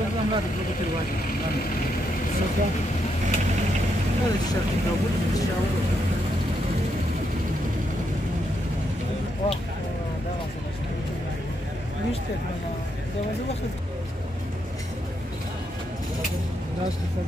Programlar robotu var. Evet, şartın robot, şahı robot. О, да, Вижте, да, да, да, да, да, да, да,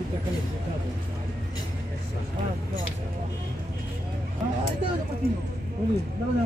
да,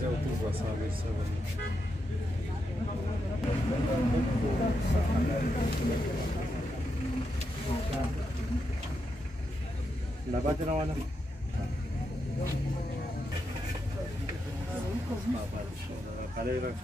Mas é o tubo assado e sabor. Lavada na hora. Cadeira.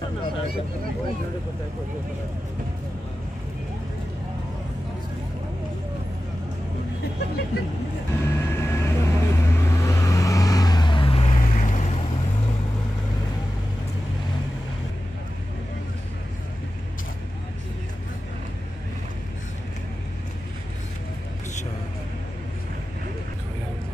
Não, não, não.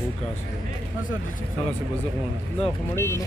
هو کاش هغه څه بزغونه نه خو مړې نه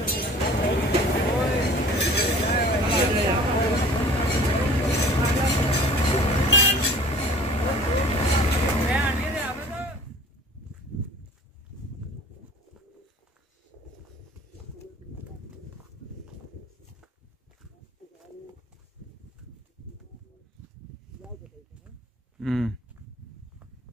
Mm.